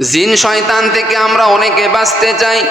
জিন শয়তান থেকে আমরা অনেকে বাঁচতে চাই।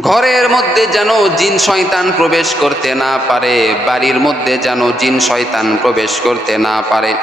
ঘরের মধ্যে যেন জিন শয়তান প্রবেশ করতে না পারে, বাড়ির মধ্যে যেন জিন শয়তান প্রবেশ করতে না পারে।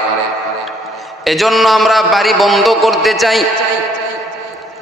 এজন্য আমরা বাড়ি বন্ধ করতে চাই।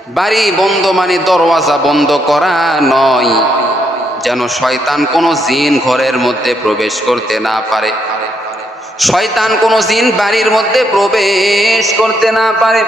বাড়ি বন্ধ মানে দরওয়াজা বন্ধ করা নয়, যেন শয়তান কোনো জিন ঘরের মধ্যে প্রবেশ করতে না পারে। শয়তান কোনো জিন বাড়ির মধ্যে প্রবেশ করতে না পারে।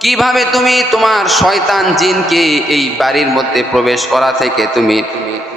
কীভাবে তুমি তোমার শয়তান জিনকে এই বাড়ির মধ্যে প্রবেশ করা থেকে তুমি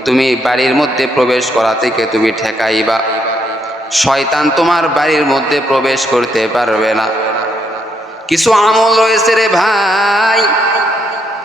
তুমি বাড়ির মধ্যে প্রবেশ করা থেকে তুমি ঠেকাইবা? শয়তান তোমার বাড়ির মধ্যে প্রবেশ করতে পারবে না। কিছু আমল রয়েছে রে ভাই।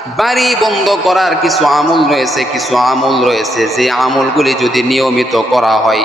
বাড়ি বন্ধ করার কিছু আমল রয়েছে, কিছু আমল রয়েছে। যে আমলগুলি যদি নিয়মিত করা হয়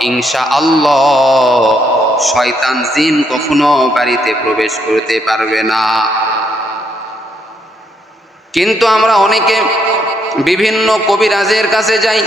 ইনশা আল্লাহ শয়তান জিন কখনো বাড়িতে প্রবেশ করতে পারবে না। কিন্তু আমরা অনেকে বিভিন্ন কবিরাজের কাছে যাই,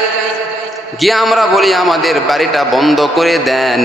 গিয়ে আমরা বলি, আমাদের বাড়িটা বন্ধ করে দেন,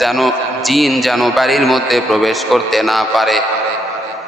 যেন জিন যেন বাড়ির মধ্যে প্রবেশ করতে না পারে।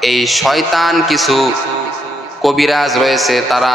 এই শয়তান কিছু কবিরাজ রয়েছে, তারা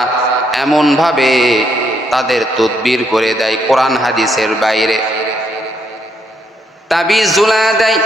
এমনভাবে তাদের তদবির করে দেয় কোরআন হাদিসের বাইরে। তাবিজ ঝুলায়া দেয়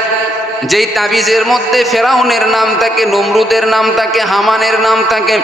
যেই তাবিজের মধ্যে ফেরাউনের নাম থাকে, নমরুদের নাম থাকে, হামানের নাম থাকে,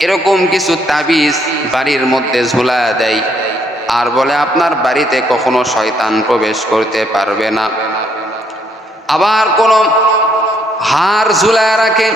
এরকম কিছু তাবিজ বাড়ির মধ্যে ঝুলায়া দেয়। আর বলে, আপনার বাড়িতে কখনো শয়তান প্রবেশ করতে পারবে না। আবার কোনো হার ঝুলায় রাখে,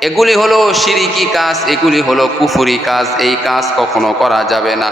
এগুলি হলো সিরিকি কাজ, এগুলি হলো কুফুরি কাজ, এই কাজ কখনো করা যাবে না।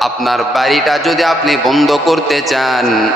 আপনার বাড়িটা যদি আপনি বন্ধ করতে চান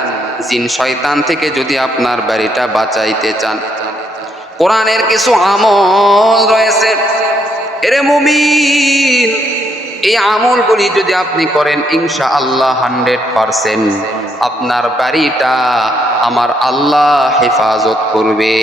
জিন শয়তান থেকে যদি আপনার বাড়িটা বাঁচাইতে চান। কোরআনের কিছু আমল রয়েছে। এরে মুমিন, এই আমলগুলি যদি আপনি করেন ইনশা আল্লাহ হান্ড্রেড পারসেন্ট আপনার বাড়িটা আমার আল্লাহ হেফাজত করবে।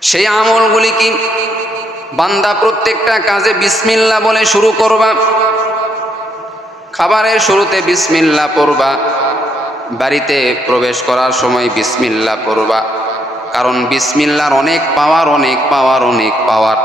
সেই আমলগুলি কি বান্দা প্রত্যেকটা কাজে বিসমিল্লা বলে শুরু করবা? খাবারের শুরুতে বিসমিল্লা পড়বা। বাড়িতে প্রবেশ করার সময় বিসমিল্লা পড়বা। কারণ বিসমিল্লার অনেক পাওয়ার অনেক পাওয়ার অনেক পাওয়ার।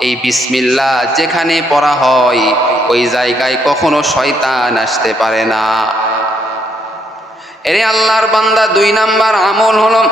এই বিসমিল্লা যেখানে পড়া হয়, ওই জায়গায় কখনো শয়তান আসতে পারে না। এরে আল্লাহর বান্দা, দুই নাম্বার আমল হল,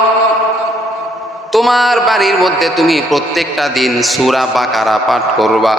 তোমার বাড়ির মধ্যে তুমি প্রত্যেকটা দিন সুরা বাকারা পাঠ করবা।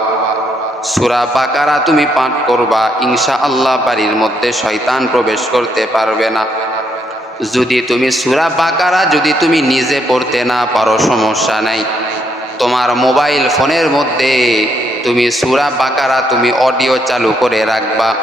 সুরা বাকারা তুমি পাঠ করবা ইনশা আল্লাহ বাড়ির মধ্যে শয়তান প্রবেশ করতে পারবে না। যদি তুমি সুরা বাকারা যদি তুমি নিজে পড়তে না পারো, সমস্যা নাই। তোমার মোবাইল ফোনের মধ্যে তুমি সুরা বাকারা তুমি অডিও চালু করে রাখবা।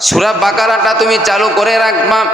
সুরা বাকারাটা তুমি চালু করে রাখবা।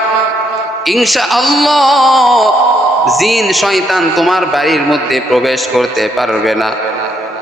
ইনশা আল্লাহ জিন শয়তান তোমার বাড়ির মধ্যে প্রবেশ করতে পারবে না।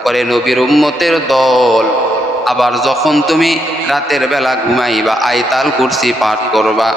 করে নবীর উম্মতের দল। আবার যখন তুমি রাতের বেলা ঘুমাইবা আইতাল কুরসি পাঠ করবা।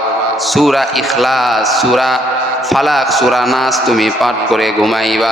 সুরা ইখলাস, সুরা ফালাক, সুরা নাস তুমি পাঠ করে ঘুমাইবা।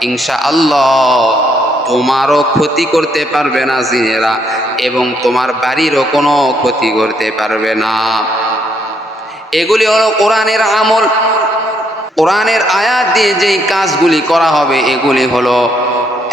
ইনশা আল্লাহ তোমারও ক্ষতি করতে পারবে না জিনেরা এবং তোমার বাড়িরও কোনো ক্ষতি করতে পারবে না। এগুলি হলো কোরআনের আমল। কোরআনের আয়াত দিয়ে যেই কাজগুলি করা হবে, এগুলি হলো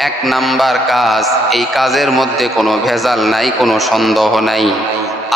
এক নাম্বার কাজ, এই কাজের মধ্যে কোনো ভেজাল নাই, কোনো সন্দেহ নাই।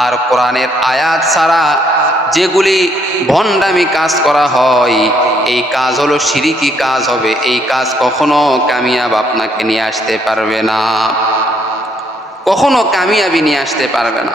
আর কোরআনের আয়াত ছাড়া যেগুলি ভণ্ডামি কাজ করা হয়, এই কাজ হলো সিরিকি কাজ হবে। এই কাজ কখনো কামিয়াব আপনাকে নিয়ে আসতে পারবে না। কখনো কামিয়াবি নিয়ে আসতে পারবে না।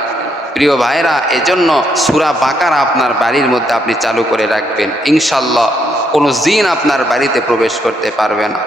প্রিয় ভাইরা এজন্য সুরা বাকারা আপনার বাড়ির মধ্যে আপনি চালু করে রাখবেন। ইনশাল্লাহ কোনো জিন আপনার বাড়িতে প্রবেশ করতে পারবে না।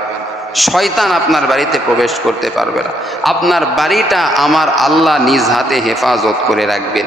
শয়তান আপনার বাড়িতে প্রবেশ করতে পারবে না। আপনার বাড়িটা আমার আল্লাহ নিজ হাতে হেফাজত করে রাখবেন।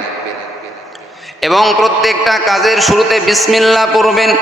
এবং প্রত্যেকটা কাজের শুরুতে বিসমিল্লা পড়বেন।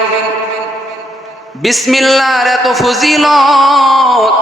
বিসমিল্লার এত ফজিলত।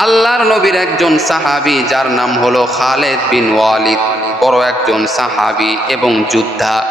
আল্লাহর নবীর একজন সাহাবি, যার নাম হলো খালেদ বিন ওয়ালিদ, বড় একজন সাহাবি এবং যোদ্ধা।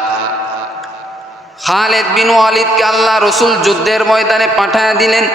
খালেদ বিন ওয়ালিদকে আল্লাহ রসুল যুদ্ধের ময়দানে পাঠায় দিলেন।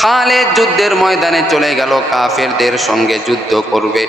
খালেদ যুদ্ধের ময়দানে চলে গেল, কাফেরদের সঙ্গে যুদ্ধ করবে।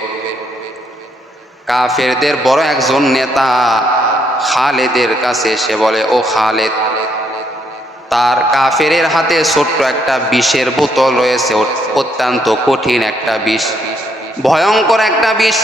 কাফেরদের বড় একজন নেতা খালেদের কাছে এসে বলে, ও খালেদ, তার কাফেরের হাতে ছোট্ট একটা বিষের বোতল রয়েছে অত্যন্ত কঠিন একটা বিষ, ভয়ঙ্কর একটা বিষ।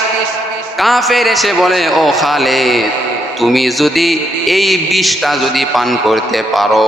কাফের এসে বলে, ও খালেদ, তুমি যদি এই বিষটা যদি পান করতে পারো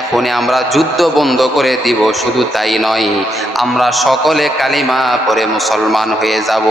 এখনই আমরা যুদ্ধ বন্ধ করে দিব, শুধু তাই নয়, আমরা সকলে কালিমা পরে মুসলমান হয়ে যাব।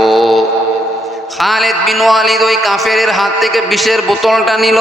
খালেদ বিন ওয়ালিদ ওই কাফের হাত থেকে বিষের বোতলটা নিল।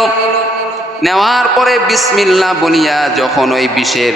নেওয়ার পরে বিসমিল্লা বলিয়া যখন ওই বিষের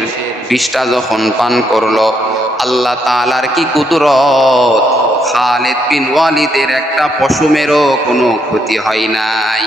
বিষটা যখন পান করল, আল্লাহ তালার কি কুদরত? খালেদ বিন ওয়ালিদের একটা পশমেরও কোনো ক্ষতি হয় নাই।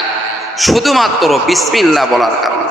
শুধুমাত্র বিসমিল্লা বলার কারণে।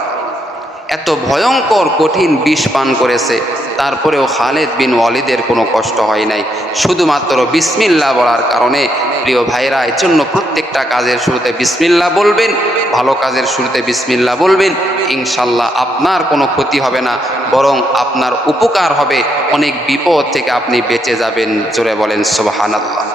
এত ভয়ঙ্কর কঠিন বিষ পান করেছে। তারপরেও খালেদ বিন ওয়ালিদের কোনো কষ্ট হয় নাই। শুধুমাত্র বিসমিল্লা বলার কারণে প্রিয় ভাইরা এর জন্য প্রত্যেকটা কাজের শুরুতে বিসমিল্লা বলবেন, ভালো কাজের শুরুতে বিসমিল্লা বলবেন। ইনশাল্লাহ আপনার কোনো ক্ষতি হবে না, বরং আপনার উপকার হবে। অনেক বিপদ থেকে আপনি বেঁচে যাবেন, জোরে বলেন সুবাহান আল্লাহ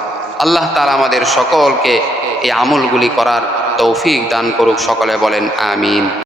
আল্লাহ তারা আমাদের সকলকে এই আমলগুলি করার তৌফিক দান করুক, সকলে বলেন আমিন।